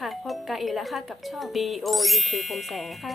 ค่ะ พบกันอีกแล้วค่ะกับช่อง B O U K คมแสงนะคะ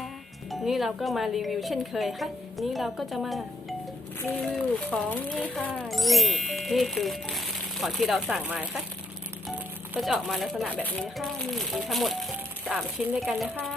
นี่เราก็มารีวิวเช่นเคยค่ะ นี่เราก็จะมารีวิวของนี่ค่ะ นี่นี่คือของที่เราสั่งมาค่ะ ก็จะออกมาลักษณะแบบนี้ค่ะ นี่มีทั้งหมด3ชิ้นด้วยกันนะคะ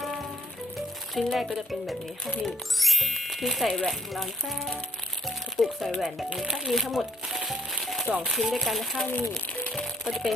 ชิ้นแรกก็จะเป็นแบบนี้ค่ะนี่ที่ใส่แหวนของเรานะคะกระปุกใส่แหวนแบบนี้ค่ะ มีทั้งหมด2ชิ้นด้วยกันนะคะนี่ก็จะเป็น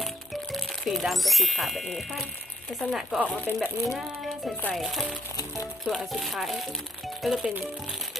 สีดำกับสีขาวแบบนี้ค่ะ ลักษณะก็ออกมาเป็นแบบนี้นะใสๆค่ะส่วนอันสุดท้าย ก็จะเป็น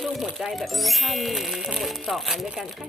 รูปหัวใจแบบนี้นะคะมีทั้งหมด2อันด้วยกันค่ะ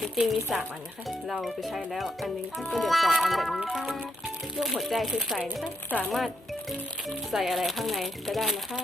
จริงๆมี3อันนะคะ เราไปใช้แล้วอันนึงค่ะก็เหลือสองอันแบบนี้นะคะรูปหัวใจใสๆนะคะสามารถใส่อะไรข้างในก็ได้นะคะ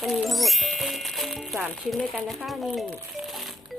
ก็มีทั้งหมด3ชิ้นด้วยกันนะคะนี่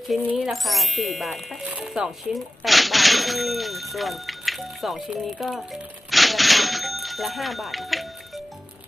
ชิ้นนี้ราคา 4 บาทค่ะ2ชิ้น 8 บาทนั่นเองส่วน 2 ชิ้นนี้ก็ ราคาละ5บาทนะคะ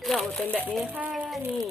จะออกมาเป็นแบบนี้นะคะนี่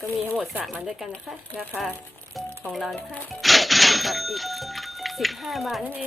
ก็มีทั้งหมด3อันด้วยกันนะคะราคาของเรานะคะ8บาทกับอีก15บาทนั่นเอ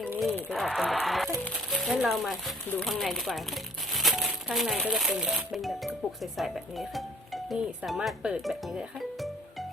งนี่ก็ออกเป็นแบบนี้ค่ะงั้นเรามาดูข้างในดีกว่าค่ะข้างในก็จะเป็นเป็นแบบกระปุกใสๆแบบนี้ค่ะนี่สามารถเปิดแบบนี้เลยค่ะ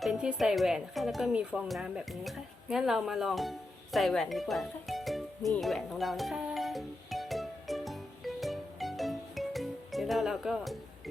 เป็นที่ใส่แหวนนะคะแล้วก็มีฟองน้ำแบบนี้นะคะงั้นเรามาลองใส่แหวนดีกว่านะคะนี่แหวนของเรานะคะ เดี๋ยวเราเราก็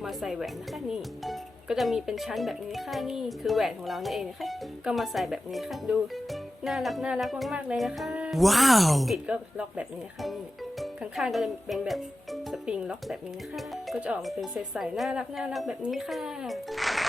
มาใส่แหวนนะคะนี่ ก็จะมีเป็นชั้นแบบนี้ค่ะนี่คือแหวนของเรานั่นเองนะคะก็มาใส่แบบนี้ค่ะดูน่ารักน่ารักมากๆเลยนะคะ Wow! ปิดก็ล็อกแบบนี้นะคะนี่ข้างๆก็จะเป็นแบบสปริงล็อกแบบนี้นะคะก็จะออกมาเป็นใสๆน่ารักน่ารักแบบนี้ค่ะ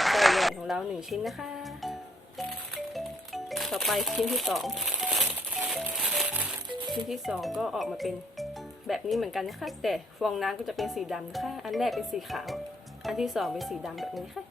ใส่แหวนของเราหนึ่งชิ้นนะคะ ต่อไปชิ้นที่สองชิ้นที่สองก็ออกมาเป็น แบบนี้เหมือนกันนะคะ แต่ฟองน้ำก็จะเป็นสีดำนะคะ อันแรกเป็นสีขาว อันที่สองเป็นสีดำแบบนี้ค่ะ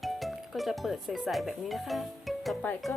ก็จะเปิดใสๆแบบนี้นะคะ ต่อไปก็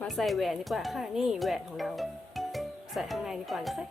มาใส่แหวนดีกว่าค่ะ นี่แหวนของเรา ใส่ข้างในดีกว่านะคะ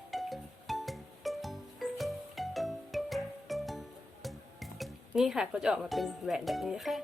นี่ค่ะก็จะออกมาเป็นแหวนแบบนี้ค่ะ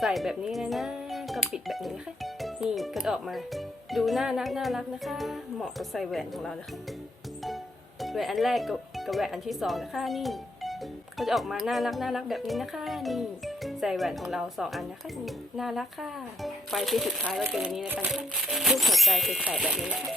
ใส่แบบนี้นะนะ ก็ปิดแบบนี้นะคะนี่ก็จะออกมาดูน่ารักน่ารักนะคะ เหมาะกับใส่แหวนของเรานะคะ วนอันแรกกับแหวนอันที่สองนะคะนี่ ก็จะออกมาน่ารักน่ารักแบบนี้นะคะนี่ใส่แหวนของเราสองอันนะคะนี่น่ารักค่ะไปที่สุดท้ายก็เป็นอันนี้แล้วกันค่ะรูปหัวใจใส่แบบนี้นะคะ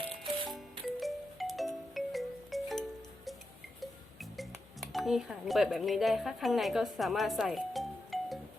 นี่ค่ะเปิดแบบนี้ได้ค่ะ ข้างในก็สามารถใส่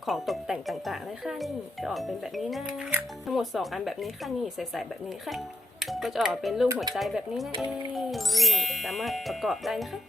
ของตกแต่งต่างๆได้ค่ะนี่จะออกเป็นแบบนี้นะทั้งหมด 2 อันแบบนี้ค่ะนี่ใส่ๆแบบนี้ค่ะ ก็จะออกเป็นรูปหัวใจแบบนี้นั่นเองนี่สามารถประกอบได้นะคะ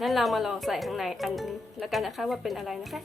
นั้นเรามาลองใส่ข้างในอันนี้แล้วกันนะคะว่าเป็นอะไรนะคะ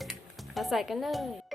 มาใส่กันเลย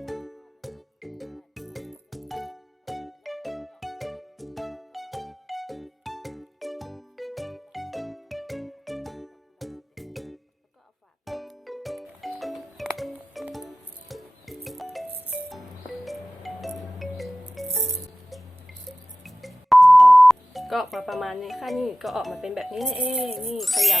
ก็ออกมาประมาณนี้ค่ะนี่ก็ออกมาเป็นแบบนี้นั่นเองนี่เขย่า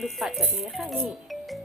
ลูกปัดแบบนี้นะคะนี่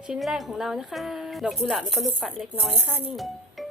ชิ้นแรกของเรานะคะ ดอกกุหลาบแล้วก็ลูกปัดเล็กน้อยค่ะนี่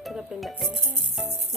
ก็จะเป็นแบบนี้นะคะ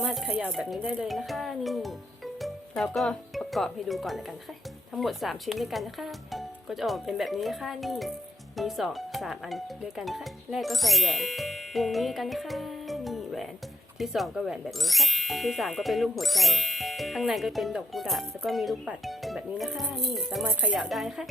มารถเขย่าแบบนี้ได้เลยนะคะนี่เราก็ประกอบให้ดูก่อนเลยกันค่ะ ทั้งหมด 3 ชิ้นด้วยกันนะคะ ก็จะออกเป็นแบบนี้นะคะนี่มีสองสามอันด้วยกันนะคะแรกก็ใส่แหวนวงนี้กันนะคะนี่แหวน ที่สองก็แหวนแบบนี้ค่ะที่สามก็เป็นรูปหัวใจ ข้างในก็เป็นดอกกุหลาบแล้วก็มีลูกปัดแบบนี้นะคะ นี่สามารถขยับได้ค่ะ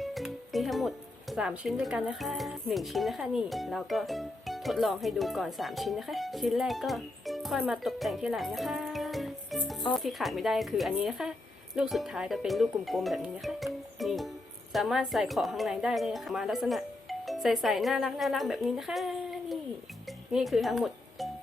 มีทั้งหมด 3 ชิ้นด้วยกันนะคะ 1 ชิ้นนะคะนี่เราก็ทดลองให้ดูก่อน 3 ชิ้นนะคะ ชิ้นแรกก็ค่อยมาตกแต่งที่หลังนะคะอ้อที่ขาดไม่ได้คืออันนี้นะคะลูกสุดท้ายจะเป็นลูกกลมๆแบบนี้นะคะ นี่สามารถใส่ของข้างในได้เลยนะคะมาลักษณะใส่ๆน่ารักน่ารักแบบนี้นะคะ นี่นี่คือทั้งหมด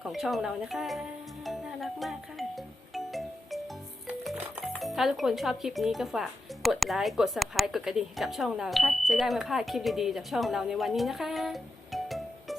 ของช่องเรานะคะ ถ้าทุกคนชอบคลิปนี้ก็ฝากกดไลค์ กด subscribe กดกระดิ่งกับช่องเราค่ะ จะได้ไม่พลาดคลิปดีๆ จากช่องเราในวันนี้นะคะ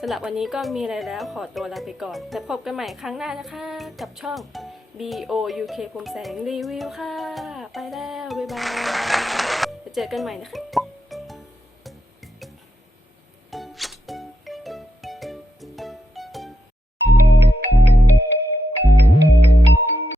สำหรับวันนี้ก็มีอะไรแล้วขอตัวลาไปก่อน แล้วพบกันใหม่ครั้งหน้านะคะ กับช่อง B O U K ภูมิแสงรีวิวค่ะ ไปแล้ว บ๊ายบายจะเจอกันใหม่นะคะ